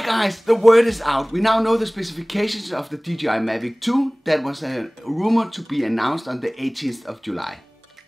Hi guys, the word is out. We now know the specifications of the DJI Mavic 2 that was uh, a rumor to be announced on the 18th of July.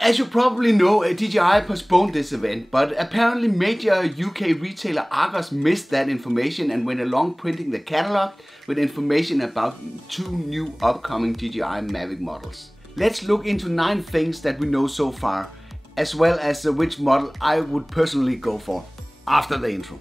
As you probably know, uh, DJI postponed this event, but apparently major UK retailer Argos missed that information and went along printing the catalog with information about two new upcoming DJI Mavic models. Let's look into 9 things that we know so far, as well as uh, which model I would personally go for after the intro.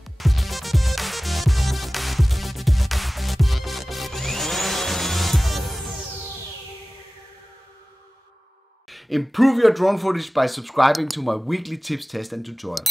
Improve your drone footage by subscribing to my weekly tips, test and tutorials.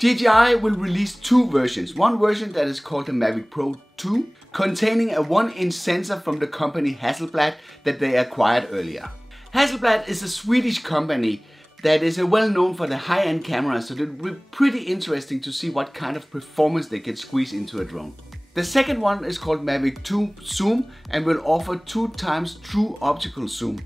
DJI will release two versions. One version that is called the Mavic Pro 2, containing a 1-inch sensor from the company Hasselblad that they acquired earlier. Hasselblad is a Swedish company that is uh, well known for the high-end cameras, so it will be pretty interesting to see what kind of performance they can squeeze into a drone. The second one is called Mavic 2 Zoom and will offer 2 times true optical zoom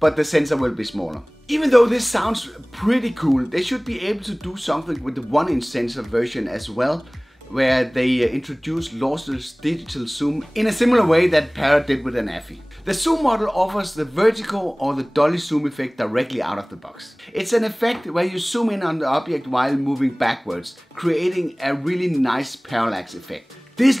but the sensor will be smaller. Even though this sounds pretty cool, they should be able to do something with the 1 inch sensor version as well, where they uh, introduce lossless digital zoom in a similar way that Parrot did with Anafi. The zoom model offers the vertical or the dolly zoom effect directly out of the box. It's an effect where you zoom in on the object while moving backwards, creating a really nice parallax effect. This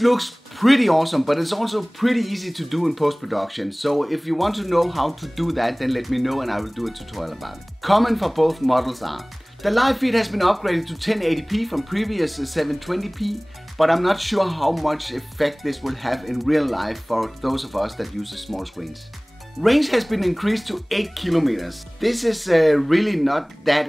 looks pretty awesome, but it's also pretty easy to do in post-production. So if you want to know how to do that, then let me know and I will do a tutorial about it. Common for both models are, the live feed has been upgraded to 1080p from previous 720p, but I'm not sure how much effect this will have in real life for those of us that use small screens. Range has been increased to 8 kilometers. This is uh, really not that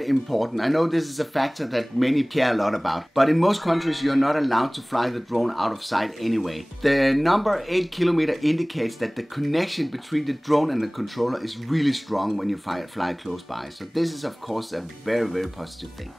important. I know this is a factor that many care a lot about, but in most countries you're not allowed to fly the drone out of sight anyway. The number 8 kilometer indicates that the connection between the drone and the controller is really strong when you fly, fly close by. So this is of course a very very positive thing.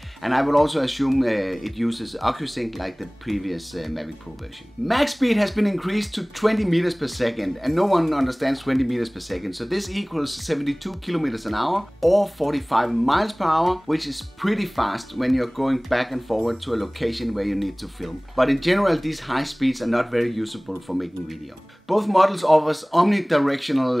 And I would also assume uh, it uses OcuSync like the previous uh, Mavic Pro version. Max speed has been increased to 20 meters per second and no one understands 20 meters per second. So this equals 72 kilometers an hour or 45 miles per hour, which is pretty fast when you're going back and forward to a location where you need to film. But in general, these high speeds are not very usable for making video. Both models offers omnidirectional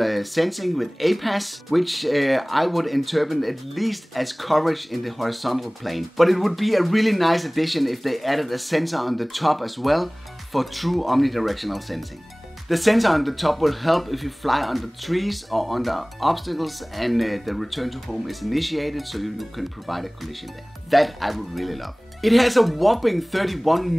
uh, sensing with APAS, which uh, I would interpret at least as coverage in the horizontal plane. But it would be a really nice addition if they added a sensor on the top as well for true omnidirectional sensing. The sensor on the top will help if you fly under trees or under obstacles and uh, the return to home is initiated so you, you can provide a collision there. That I would really love. It has a whopping 31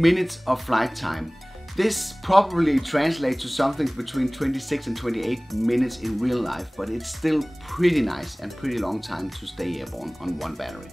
minutes of flight time this probably translates to something between 26 and 28 minutes in real life, but it's still pretty nice and pretty long time to stay airborne on one battery.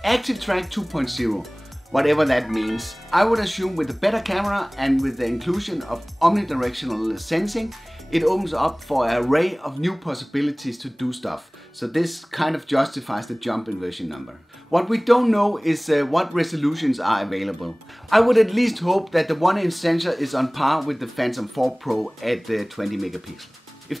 Active Track 2.0, whatever that means. I would assume with a better camera and with the inclusion of omnidirectional sensing, it opens up for an array of new possibilities to do stuff. So this kind of justifies the jump in version number. What we don't know is uh, what resolutions are available. I would at least hope that the 1 inch sensor is on par with the Phantom 4 Pro at the 20 megapixel. If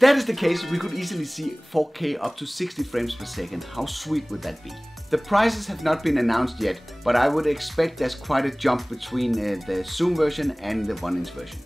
that is the case, we could easily see 4K up to 60 frames per second. How sweet would that be? The prices have not been announced yet, but I would expect there's quite a jump between uh, the Zoom version and the 1 inch version.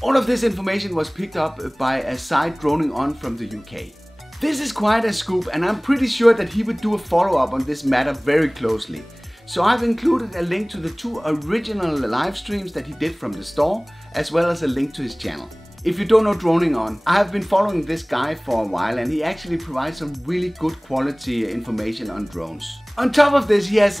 All of this information was picked up by a site Droning On from the UK. This is quite a scoop and I'm pretty sure that he would do a follow-up on this matter very closely. So I've included a link to the two original live streams that he did from the store, as well as a link to his channel. If you don't know Droning On, I have been following this guy for a while and he actually provides some really good quality information on drones. On top of this, he has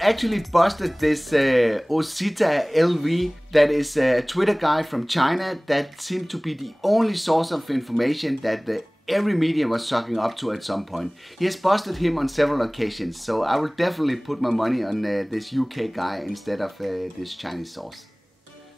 actually busted this uh, OsitaLV that is a Twitter guy from China that seemed to be the only source of information that the every media was sucking up to at some point. He has busted him on several occasions, so I will definitely put my money on uh, this UK guy instead of uh, this Chinese source.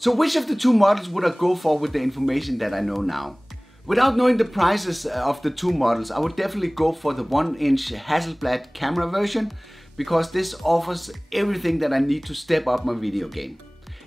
So which of the two models would I go for with the information that I know now? Without knowing the prices uh, of the two models, I would definitely go for the 1 inch Hasselblad camera version because this offers everything that I need to step up my video game,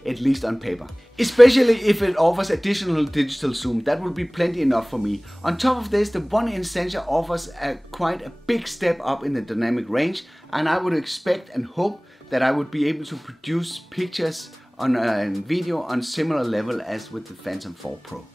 at least on paper. Especially if it offers additional digital zoom, that would be plenty enough for me. On top of this, the 1 inch sensor offers a, quite a big step up in the dynamic range and I would expect and hope that I would be able to produce pictures on a video on similar level as with the Phantom 4 Pro.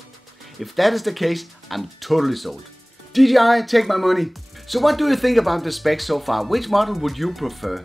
If that is the case, I'm totally sold. DJI, take my money. So what do you think about the specs so far? Which model would you prefer?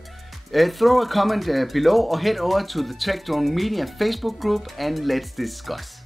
Uh, throw a comment uh, below or head over to the Tech Drone Media Facebook group and let's discuss.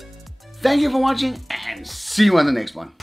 Thank you for watching and see you on the next one.